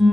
From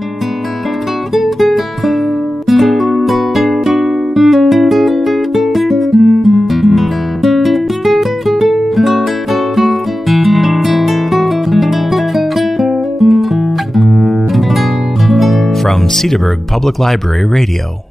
Cedarburg Public Library Radio.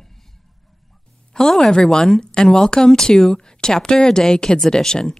Hello, everyone, and welcome to Chapter a Day Kids Edition.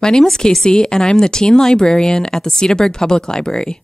My name is Casey, and I'm the teen librarian at the Cedarburg Public Library.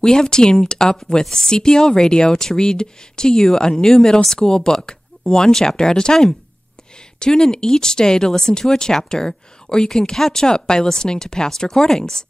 We have teamed up with CPL Radio to read to you a new middle school book, one chapter at a time. Tune in each day to listen to a chapter, or you can catch up by listening to past recordings.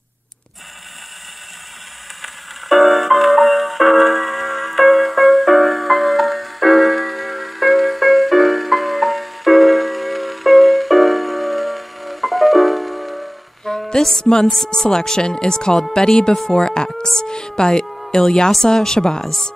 This month's selection is called Betty Before X by Ilyasah Shabazz.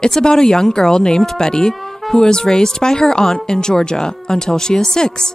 It's about a young girl named Betty who was raised by her aunt in Georgia until she is six.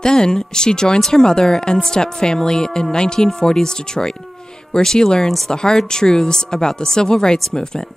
Then she joins her mother and step family in 1940s Detroit, where she learns the hard truths about the civil rights movement.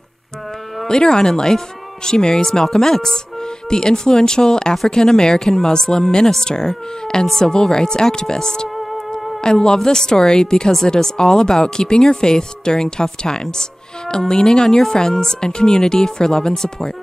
Later on in life, she marries Malcolm X, the influential African American Muslim minister and civil rights activist. I love this story because it is all about keeping your faith during tough times and leaning on your friends and community for love and support.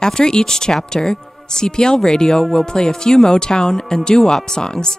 After each chapter, CPL Radio will play a few Motown and doo wop songs,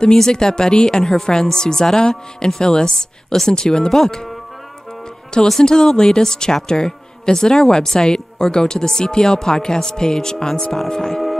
the music that Betty and her friends Suzetta and Phyllis listen to in the book. To listen to the latest chapter, visit our website or go to the CPL podcast page on Spotify.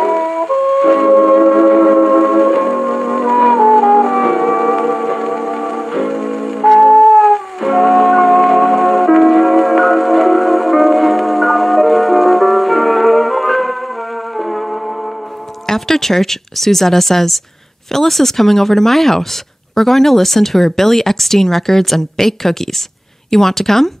Church, Suzetta says, Phyllis is coming over to my house. We're going to listen to her Billy Eckstine records and bake cookies. You want to come?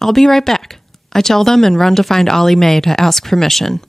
I'll be right back. I tell them and run to find Ollie Mae to ask permission.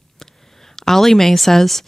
Ollie Mae says,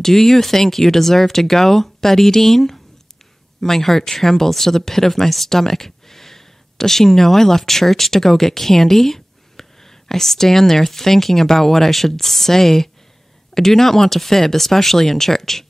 Do you think you deserve to go, Betty Dean? My heart trembles to the pit of my stomach. Does she know I left church to go get candy? I stand there thinking about what I should say. I do not want to fib, especially in church.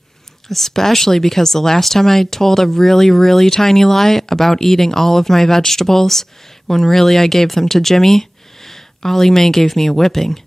Especially because the last time I told a really, really tiny lie about eating all of my vegetables, when really I gave them to Jimmy, Ollie Mae gave me a whipping.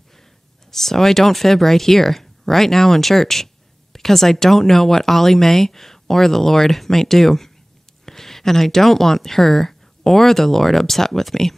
So I don't fib right here, right now in church, because I don't know what Ollie Mae or the Lord might do. And I don't want her or the Lord upset with me.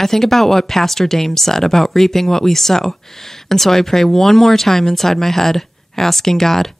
I think about what Pastor Dame said about reaping what we sow. And so I pray one more time inside my head, asking God,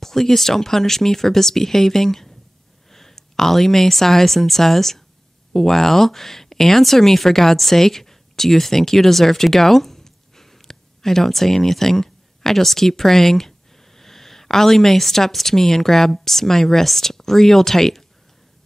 please don't punish me for misbehaving. Ollie Mae sighs and says, Well, answer me for God's sake. Do you think you deserve to go? I don't say anything. I just keep praying. Ollie Mae steps to me and grabs my wrist real tight.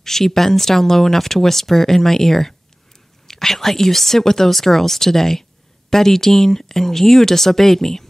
She bends down low enough to whisper in my ear. I let you sit with those girls today, Betty Dean, and you disobeyed me.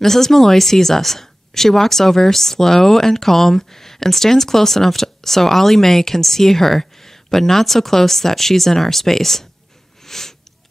Mrs. Malloy sees us. She walks over, slow and calm, and stands close enough to, so Ollie Mae can see her, but not so close that she's in our space.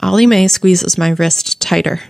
Ollie Mae squeezes my wrist tighter.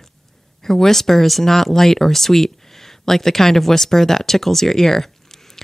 Her whisper is not light or sweet, like the kind of whisper that tickles your ear.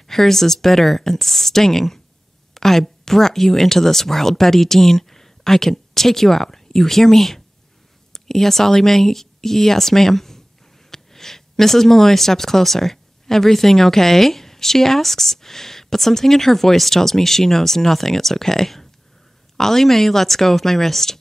Hers is bitter and stinging. I brought you into this world, Betty Dean. I can take you out. You hear me? Yes, Ollie Mae. Yes, ma'am. Mrs. Malloy steps closer. Everything okay? she asks, but something in her voice tells me she knows nothing is okay. Ollie Mae lets go of my wrist.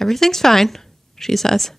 Everything's fine, she says.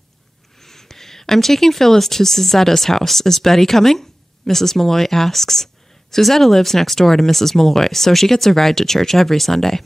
I'm taking Phyllis to Suzetta's house. Is Betty coming? Mrs. Malloy asks. Suzetta lives next door to Mrs. Malloy, so she gets a ride to church every Sunday.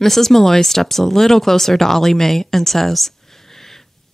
Mrs. Malloy steps a little closer to Ollie Mae and says,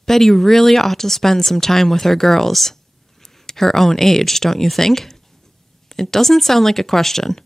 Betty really ought to spend some time with her girls. Her own age, don't you think? It doesn't sound like a question.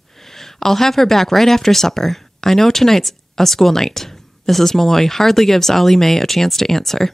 I'll have her back right after supper. I know tonight's a school night. Mrs. Malloy hardly gives Ollie Mae a chance to answer.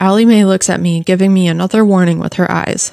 Ollie Mae looks at me, giving me another warning with her eyes.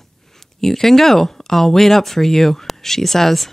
You can go. I'll wait up for you, she says.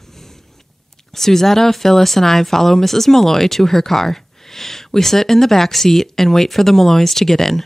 Suzetta, Phyllis, and I follow Mrs. Malloy to her car. We sit in the back seat and wait for the Malloys to get in.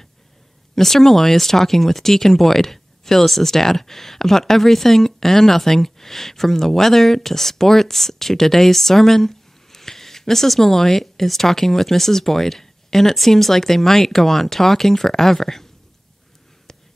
Mr. Malloy is talking with Deacon Boyd, Phyllis's dad, about everything and nothing, from the weather to sports to today's sermon. Mrs. Malloy is talking with Mrs. Boyd, and it seems like they might go on talking forever.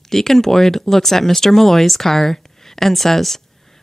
Deacon Boyd looks at Mr. Malloy's car and says,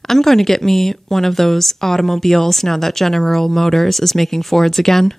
I'm going to get me one of those automobiles now that General Motors is making Fords again.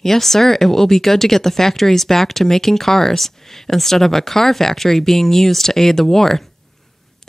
Yes, sir, it will be good to get the factories back to making cars instead of a car factory being used to aid the war.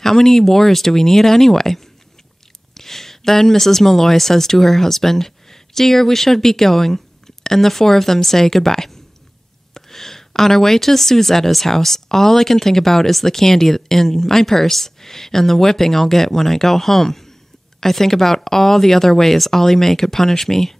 How many wars do we need anyway? Then Mrs. Malloy says to her husband, Dear, we should be going. And the four of them say goodbye. On our way to Suzetta's house, all I can think about is the candy in my purse and the whipping I'll get when I go home. I think about all the other ways Ollie Mae could punish me.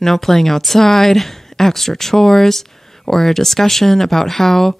No playing outside, extra chores, or a discussion about how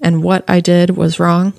and what I did was wrong.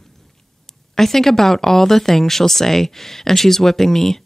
I think about all the things she'll say, and she's whipping me.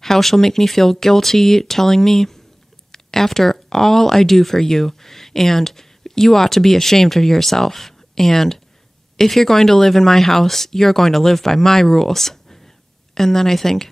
How she'll make me feel guilty telling me, after all I do for you, and you ought to be ashamed of yourself. And if you're going to live in my house, you're going to live by my rules. And then I think,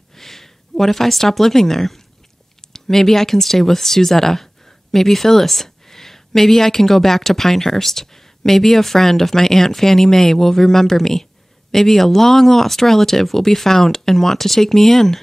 what if I stop living there? Maybe I can stay with Suzetta. Maybe Phyllis. Maybe I can go back to Pinehurst. Maybe a friend of my Aunt Fanny Mae will remember me. Maybe a long lost relative will be found and want to take me in.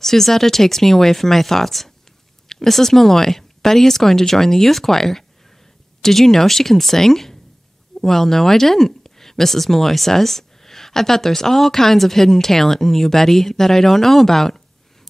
Suzetta takes me away from my thoughts. Mrs. Malloy, Betty is going to join the youth choir. Did you know she can sing? Well, no, I didn't, Mrs. Malloy says. I bet there's all kinds of hidden talent in you, Betty, that I don't know about.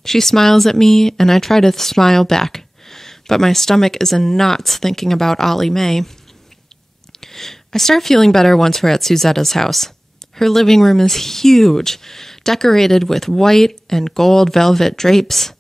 She smiles at me, and I try to smile back, but my stomach is in knots thinking about Ollie Mae. I start feeling better once we're at Suzetta's house. Her living room is huge, decorated with white and gold velvet drapes,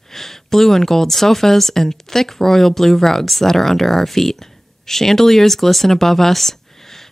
blue and gold sofas, and thick royal blue rugs that are under our feet. Chandeliers glisten above us.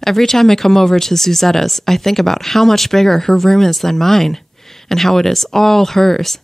Every time I come over to Suzetta's, I think about how much bigger her room is than mine, and how it is all hers.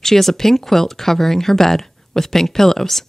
She has a pink quilt covering her bed with pink pillows.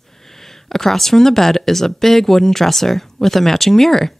Across from the bed is a big wooden dresser with a matching mirror.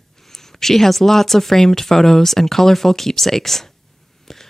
She has lots of framed photos and colorful keepsakes.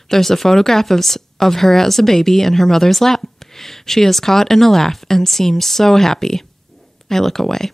There's a photograph of, of her as a baby in her mother's lap. She is caught in a laugh and seems so happy. I look away.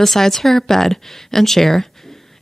Besides her bed and chair,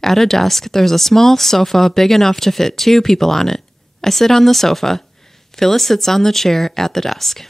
at a desk, there's a small sofa big enough to fit two people on it. I sit on the sofa. Phyllis sits on the chair at the desk.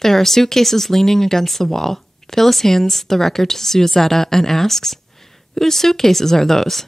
There are suitcases leaning against the wall. Phyllis hands the record to Suzetta and asks, Whose suitcases are those?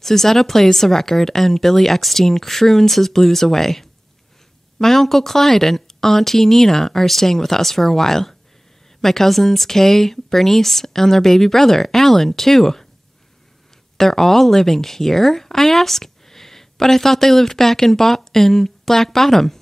Suzetta plays the record, and Billy Eckstine croons his blues away. My Uncle Clyde and Auntie Nina are staying with us for a while. My cousins Kay, Bernice, and their baby brother, Alan, too. They're all living here? I ask. But I thought they lived back in, Bo- in Black Bottom.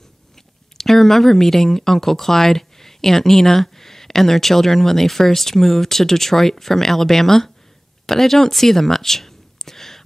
I remember meeting Uncle Clyde, Aunt Nina, and their children when they first moved to Detroit from Alabama, but I don't see them much.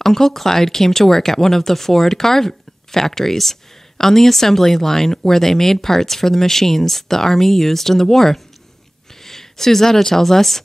Uncle Clyde came to work at one of the Ford car factories on the assembly line where they made parts for the machines the Army used in the war. Suzetta tells us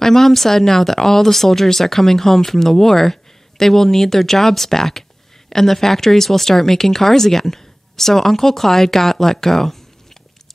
My mom said now that all the soldiers are coming home from the war, they will need their jobs back, and the factories will start making cars again. So Uncle Clyde got let go.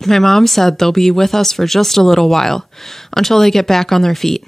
My mom said they'll be with us for just a little while, until they get back on their feet.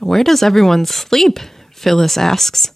Where does everyone sleep? Phyllis asks.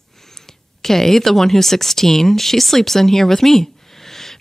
Kay, the one who's 16, she sleeps in here with me.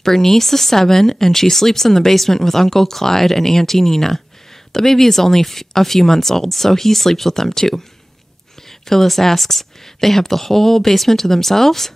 Bernice is seven, and she sleeps in the basement with Uncle Clyde and Auntie Nina. The baby is only f- a few months old, so he sleeps with them too. Phyllis asks, They have the whole basement to themselves?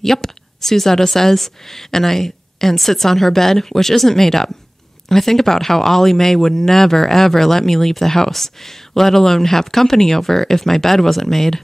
Yep, Suzetta says, and I and sits on her bed, which isn't made up. I think about how Ollie Mae would never ever let me leave the house, let alone have company over if my bed wasn't made.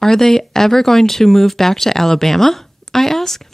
Are they ever going to move back to Alabama? I ask.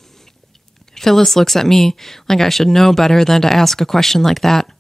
Phyllis looks at me like I should know better than to ask a question like that.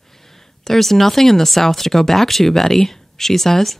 There's nothing in the South to go back to, Betty, she says.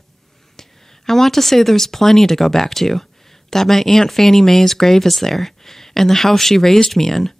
I want to say there's plenty to go back to. That my Aunt Fannie Mae's grave is there, and the house she raised me in,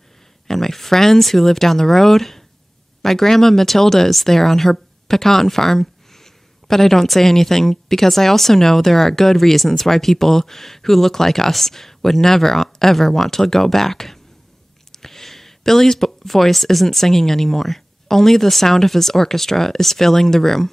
and my friends who live down the road. My grandma Matilda is there on her pecan farm. But I don't say anything because I also know there are good reasons why people who look like us would never, ever want to go back. Billy's voice isn't singing anymore. Only the sound of his orchestra is filling the room.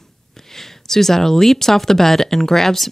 Suzetta leaps off the bed and grabs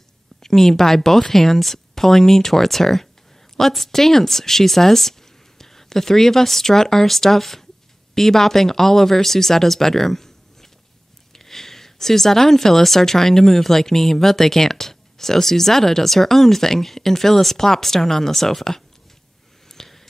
me by both hands, pulling me towards her. Let's dance, she says. The three of us strut our stuff, bebopping all over Suzetta's bedroom. Suzetta and Phyllis are trying to move like me, but they can't. So Suzetta does her own thing, and Phyllis plops down on the sofa.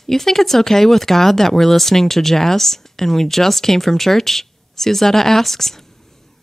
You think it's okay with God that we're listening to jazz and we just came from church? Suzetta asks.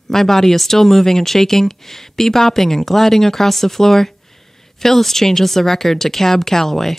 My body is still moving and shaking, bebopping and gliding across the floor. Phyllis changes the record to Cab Calloway.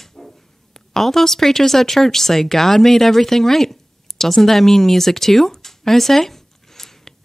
All those preachers at church say God made everything right. Doesn't that mean music too? I say.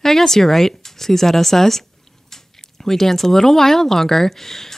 I guess you're right, Suzetta says. We dance a little while longer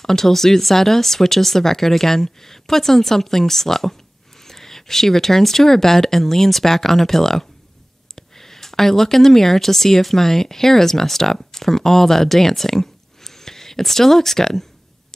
until Suzetta switches the record again, puts on something slow. She returns to her bed and leans back on a pillow. I look in the mirror to see if my hair is messed up from all the dancing. It still looks good.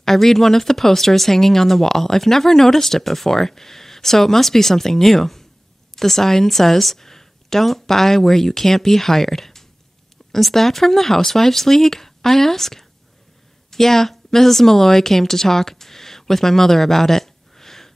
I read one of the posters hanging on the wall. I've never noticed it before, so it must be something new. The sign says, Don't buy where you can't be hired. Is that from the Housewives League? I ask. Yeah, Mrs. Malloy came to talk with my mother about it.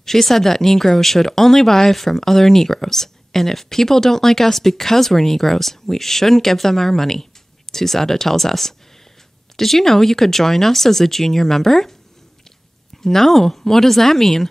She said that Negroes should only buy from other Negroes, and if people don't like us because we're Negroes, we shouldn't give them our money, Suzetta tells us. Did you know you could join us as a junior member? No, what does that mean?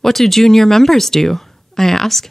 What do junior members do? I ask.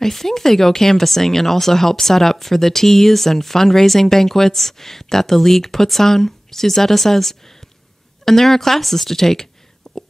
I think they go canvassing and also help set up for the teas and fundraising banquets that the league puts on, Suzetta says. And there are classes to take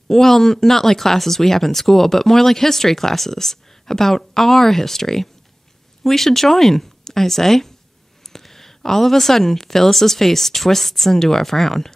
well, not like classes we have in school, but more like history classes about our history. We should join, I say. All of a sudden, Phyllis's face twists into a frown.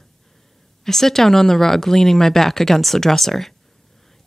I sit down on the rug, leaning my back against the dresser.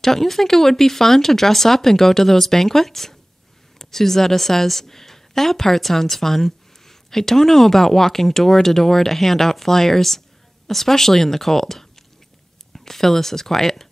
Don't you think it would be fun to dress up and go to those banquets? Suzetta says, That part sounds fun. I don't know about walking door to door to hand out flyers, especially in the cold. Phyllis is quiet.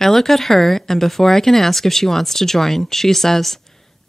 I look at her, and before I can ask if she wants to join, she says,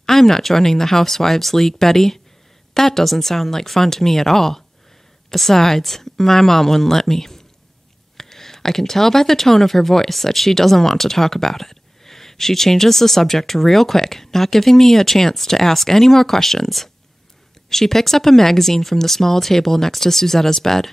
I'm not joining the Housewives League, Betty. That doesn't sound like fun to me at all. Besides, my mom wouldn't let me. I can tell by the tone of her voice that she doesn't want to talk about it. She changes the subject real quick, not giving me a chance to ask any more questions. She picks up a magazine from the small table next to Suzetta's bed.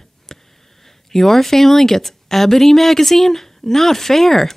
Your family gets Ebony magazine? Not fair.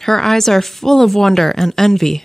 Her eyes are full of wonder and envy.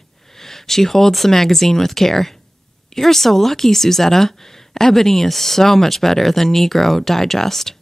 She holds the magazine with care. You're so lucky, Suzetta. Ebony is so much better than Negro Digest.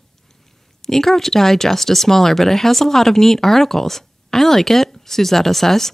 Negro Digest is smaller, but it has a lot of neat articles. I like it, Suzetta says.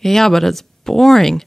Yeah, but it's boring.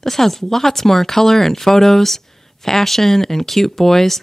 This has lots more color and photos, fashion, and cute boys.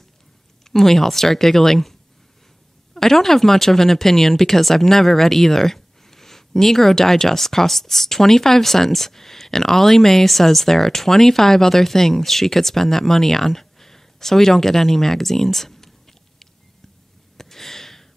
We all start giggling. I don't have much of an opinion because I've never read either. Negro Digest costs 25 cents, and Ollie Mae says there are 25 other things she could spend that money on, so we don't get any magazines.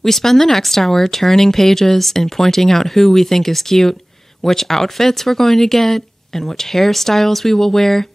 We spend the next hour turning pages and pointing out who we think is cute, which outfits we're going to get, and which hairstyles we will wear.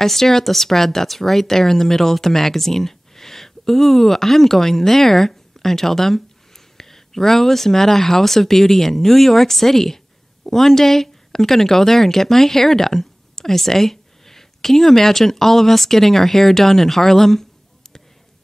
I stare at the spread that's right there in the middle of the magazine. Ooh, I'm going there, I tell them. Rose Meta house of beauty in New York City. One day, I'm going to go there and get my hair done, I say. Can you imagine all of us getting our hair done in Harlem?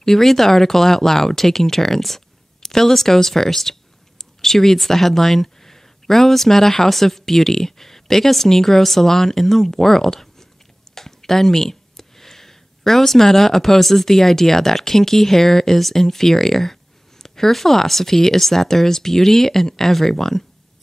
We read the article out loud, taking turns. Phyllis goes first. She reads the headline Rose Meta house of beauty, biggest Negro salon in the world. Then me. Rose Meta opposes the idea that kinky hair is inferior. Her philosophy is that there is beauty in everyone.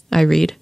I read.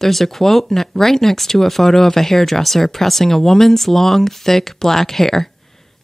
There's a quote ne- right next to a photo of a hairdresser pressing a woman's long, thick black hair.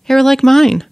Hair like mine.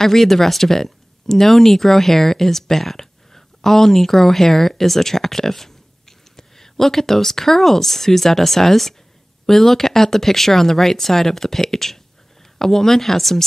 I read the rest of it. No Negro hair is bad. All Negro hair is attractive. Look at those curls, Suzetta says. We look at the picture on the right side of the page. A woman has some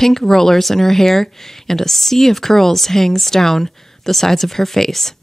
pink rollers in her hair, and a sea of curls hangs down the sides of her face.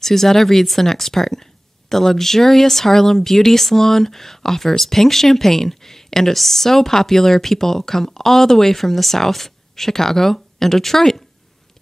Suzetta reads the next part. The luxurious Harlem Beauty Salon offers pink champagne and is so popular people come all the way from the South, Chicago, and Detroit.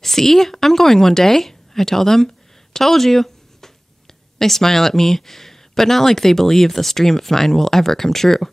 See, I'm going one day, I tell them. Told you. They smile at me, but not like they believe this dream of mine will ever come true.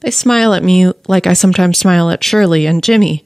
They smile at me like I sometimes smile at Shirley and Jimmy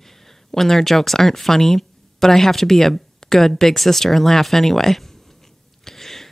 when their jokes aren't funny, but I have to be a good big sister and laugh anyway.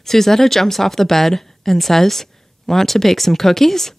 Suzetta jumps off the bed and says, Want to bake some cookies?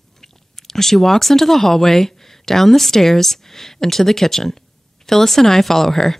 She walks into the hallway, down the stairs, and to the kitchen. Phyllis and I follow her.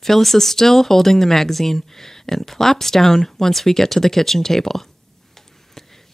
Phyllis is still holding the magazine and plops down once we get to the kitchen table.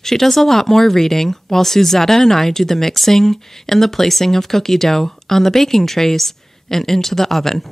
She does a lot more reading, while Suzetta and I do the mixing and the placing of cookie dough on the baking trays and into the oven.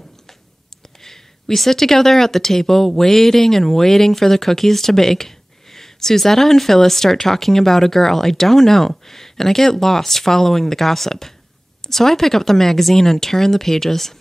We sit together at the table, waiting and waiting for the cookies to bake. Suzetta and Phyllis start talking about a girl I don't know, and I get lost following the gossip. So I pick up the magazine and turn the pages.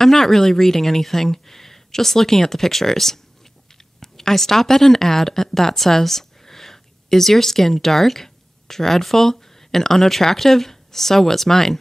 I'm not really reading anything, just looking at the pictures. I stop at an ad that says, Is your skin dark, dreadful, and unattractive? So was mine.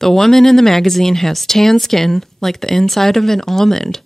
The woman in the magazine has tan skin like the inside of an almond,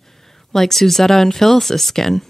like Suzetta and Phyllis's skin.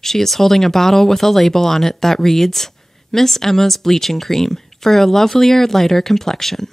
She is holding a bottle with a label on it that reads, Miss Emma's Bleaching Cream for a lovelier, lighter complexion.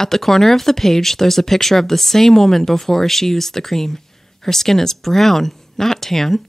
At the corner of the page, there's a picture of the same woman before she used the cream. Her skin is brown, not tan.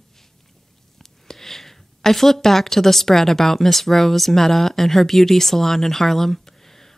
I flip back to the spread about Miss Rose Meta and her beauty salon in Harlem.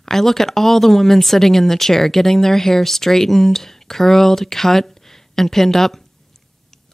I look at all the women sitting in the chair getting their hair straightened, curled, cut, and pinned up.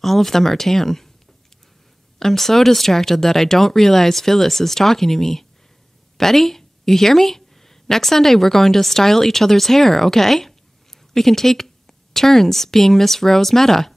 All of them are tan. I'm so distracted that I don't realize Phyllis is talking to me. Betty, you hear me? Next Sunday, we're going to style each other's hair, okay? We can take turns being Miss Rose Meta.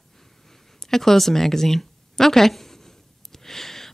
I close the magazine. Okay.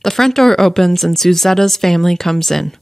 The front door opens and Suzetta's family comes in.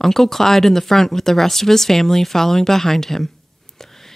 Uncle Clyde in the front with the rest of his family following behind him.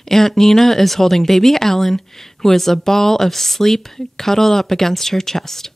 Aunt Nina is holding baby Alan, who is a ball of sleep cuddled up against her chest.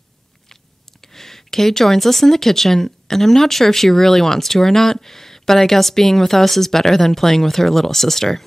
Kay joins us in the kitchen, and I'm not sure if she really wants to or not, but I guess being with us is better than playing with her little sister.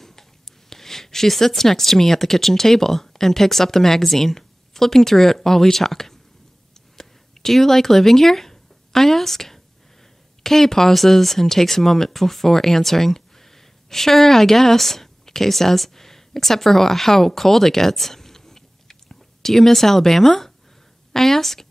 She sits next to me at the kitchen table and picks up the magazine, flipping through it while we talk. Do you like living here? I ask. Kay pauses and takes a moment before answering. Sure, I guess, Kay says, except for how cold it gets. Do you miss Alabama? I ask.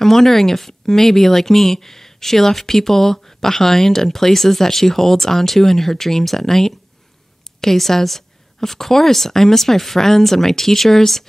I'm wondering if maybe, like me, she left people behind and places that she holds onto in her dreams at night. Kay says, Of course, I miss my friends and my teachers.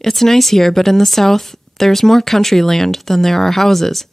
It's nice here, but in the South, there's more country land than there are houses.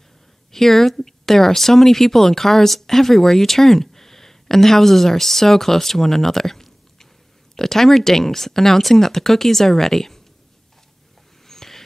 Here, there are so many people and cars everywhere you turn, and the houses are so close to one another. The timer dings, announcing that the cookies are ready.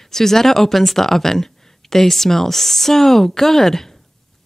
Suzetta opens the oven. They smell so good.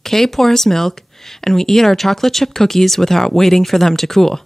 Kay pours milk, and we eat our chocolate chip cookies without waiting for them to cool.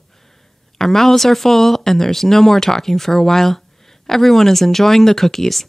Our mouths are full, and there's no more talking for a while. Everyone is enjoying the cookies.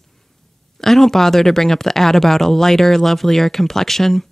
I don't bother to bring up the ad about a lighter, lovelier complexion.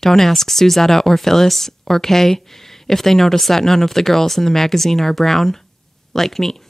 Don't ask Suzetta or Phyllis or Kay if they notice that none of the girls in the magazine are brown, like me.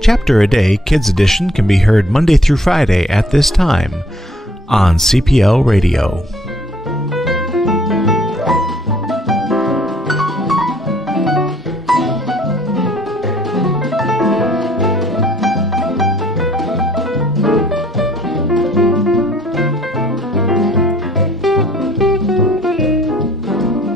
Chapter a Day Kids Edition can be heard Monday through Friday at this time on CPL Radio.